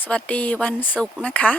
สวัสดีวันศุกร์นะคะ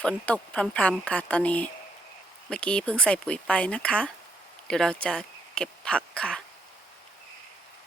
ฝนตกพรำๆค่ะตอนนี้ เมื่อกี้เพิ่งใส่ปุ๋ยไปนะคะ เดี๋ยวเราจะเก็บผักค่ะ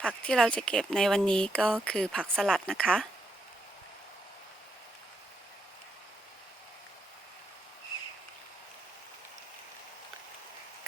ผักที่เราจะเก็บในวันนี้ก็คือผักสลัดนะคะ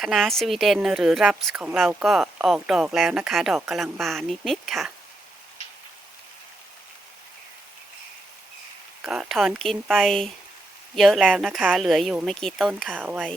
คณะสวีเดนหรือรับของเราก็ออกดอกแล้วนะคะ ดอกกำลังบานนิดๆค่ะ ก็ถอนกินไปเยอะแล้วนะคะ เหลืออยู่ไม่กี่ต้นค่ะเอาไว้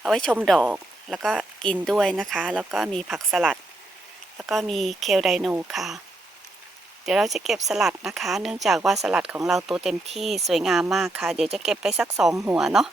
เอาไว้ชมดอกแล้วก็กินด้วยนะคะ แล้วก็มีผักสลัด แล้วก็มีเคลไดโนค่ะ เดี๋ยวเราจะเก็บสลัดนะคะ เนื่องจากว่าสลัดของเราโตเต็มที่สวยงามมากค่ะ เดี๋ยวจะเก็บไปสักสองหัวเนาะ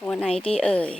หัวไหนดีเอ่ย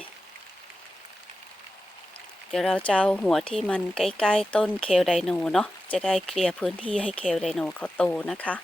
เดี๋ยวเราจะเอาหัวที่มันใกล้ ๆ ต้นเคลไดโนเนาะจะได้เคลียร์พื้นที่ให้เคลไดโนเขาโตนะคะ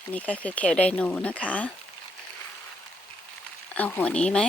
อันนี้ก็คือเคลไดโนนะคะ เอาหัวนี้ไหม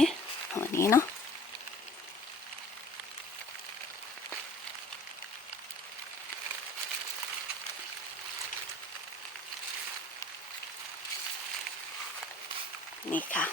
หัวนี้เนาะนี่ค่ะ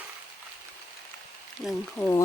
หนึ่งหัว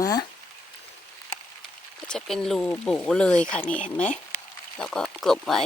ก็จะเป็นรูโบเลยค่ะนี่เห็นไหม แล้วก็กลบไว้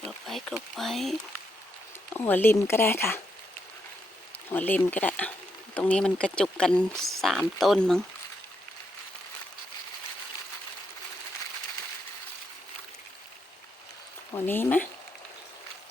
กลบไว้กลบไว้ หัวริมก็ได้ค่ะ หัวริมก็ได้ ตรงนี้มันกระจุกกันสามต้นมั้งหัวนี้ไหม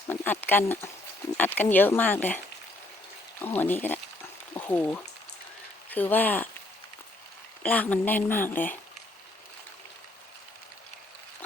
มันอัดกันอะมันอัดกันเยอะมากเลยเอาหัวนี้ก็ได้โอ้โหคือว่ารากมันแน่นมากเลย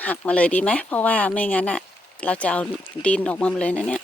หักมาเลยดีไหมเพราะว่าไม่งั้นอะเราจะเอาดินออกมาเลยนะเนี่ย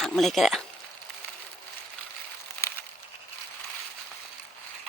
หักมาเลยก็ได้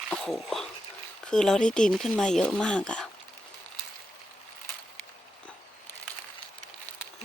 โอ้โห คือเราได้ดินขึ้นมาเยอะมากอะ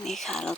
นี่ค่ะเรา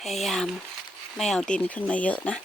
พยายามไม่เอาดินขึ้นมาเยอะนะ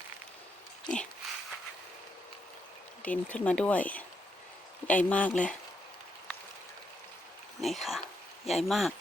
นี่ดินขึ้นมาด้วย ใหญ่มากเลย นี่ค่ะ ใหญ่มาก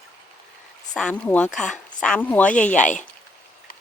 สามหัวค่ะ สามหัวใหญ่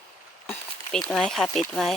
ๆ ปิดไว้ค่ะ ปิดไว้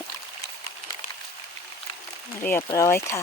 เรียบร้อยค่ะ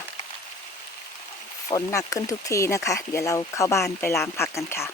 ฝนหนักขึ้นทุกทีนะคะ เดี๋ยวเราเข้าบ้านไปล้างผักกันค่ะ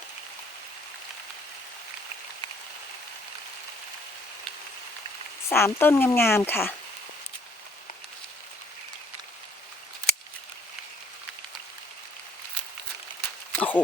สามต้นงามๆค่ะ โอ้โห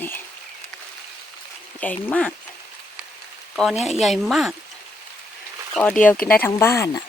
นี่ ใหญ่มาก กอเนี้ยใหญ่มาก กอเดียวกินได้ทั้งบ้านอะ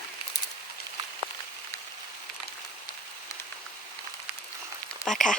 ไปค่ะ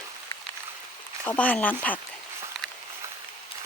เข้าบ้านล้างผัก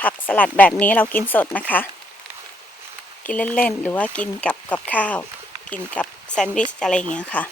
ผักสลัดแบบนี้เรากินสดนะคะ กินเล่นๆ หรือว่ากินกับกับข้าว กินกับแซนด์วิชอะไรอย่างเงี้ยค่ะ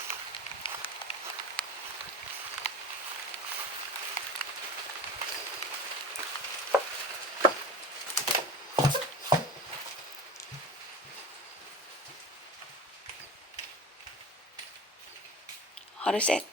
Har du sett?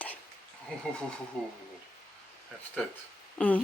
Häftigt. อืม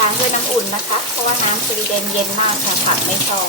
ล้างด้วยน้ำอุ่นนะคะ เพราะว่าน้ำสวีเดนเย็นมากค่ะผักไม่ชอบ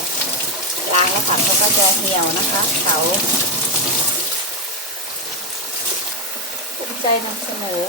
ล้างแล้วผักเขาก็จะเหี่ยวนะคะเขาภูมิใจนำเสนอ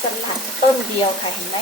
สลัดต้นเดียวค่ะเห็นไหม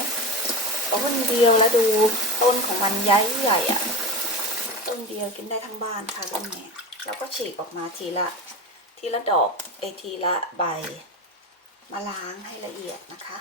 ต้นเดียวแล้วดูต้นของมันย้ายใหญ่อะ ต้นเดียวกินได้ทั้งบ้านค่ะต้นนี้แล้วก็ฉีกออกมาทีละทีละดอกไอทีละใบ มาล้างให้ละเอียดนะคะ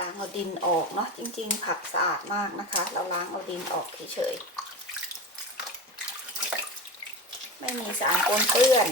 ล้างเอาดินออกเนาะจริง ๆ ผักสะอาดมากนะคะ เราล้างเอาดินออกเฉยๆไม่มีสารปนเปื้อน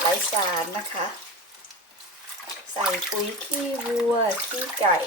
ไร้สารนะคะ ใส่ปุ๋ยขี้วัวขี้ไก่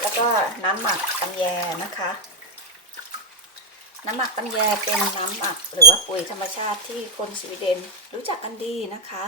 แล้วก็น้ำหมักตำแยนะคะ น้ำหมักตำแยเป็นน้ำหมักหรือว่าปุ๋ยธรรมชาติที่คนสวีเดนรู้จักกันดีนะคะ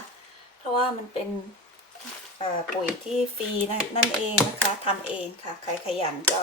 เพราะว่ามันเป็นปุ๋ยที่ฟรีนะนั่นเองนะคะทำเองค่ะ ใครขยันก็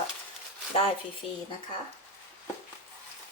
ได้ฟรีๆนะคะ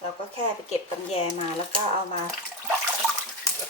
เราก็แค่ไปเก็บตำแยมาแล้วก็เอามา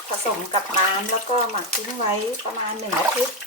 ผสมกับน้ำแล้วก็หมักทิ้งไว้ประมาณหนึ่งอาทิตย์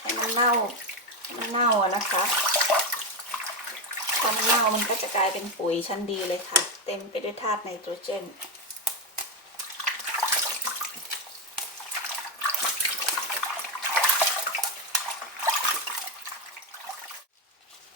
ให้มันเน่ามันเน่าอะนะ คะพอมันเน่ามันก็จะกลายเป็นปุ๋ยชั้นดีเลยค่ะ เต็มไปด้วยธาตุไนโตรเจน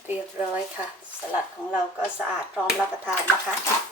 เรียบร้อยค่ะ สลัดของเราก็สะอาดพร้อมรับประทานนะคะ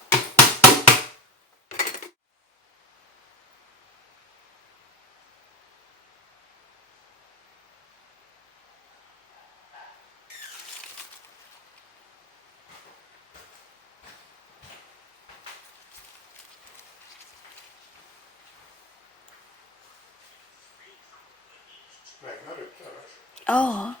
哦。